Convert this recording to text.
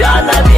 Y'all